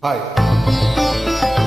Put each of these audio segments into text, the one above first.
Vai.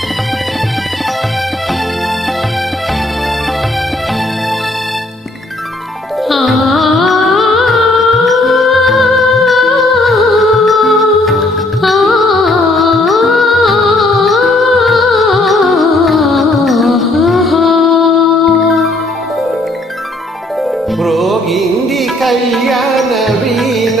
కళ్యాణ వీణ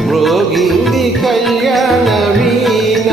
మ్రోగింది కళ్యాణ వీణ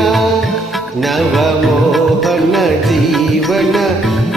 నవమోహన జీవన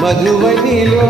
మధువనిలో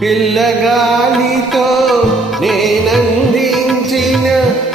పిల్లగాలితో నేనందించిన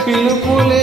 పిలుపులే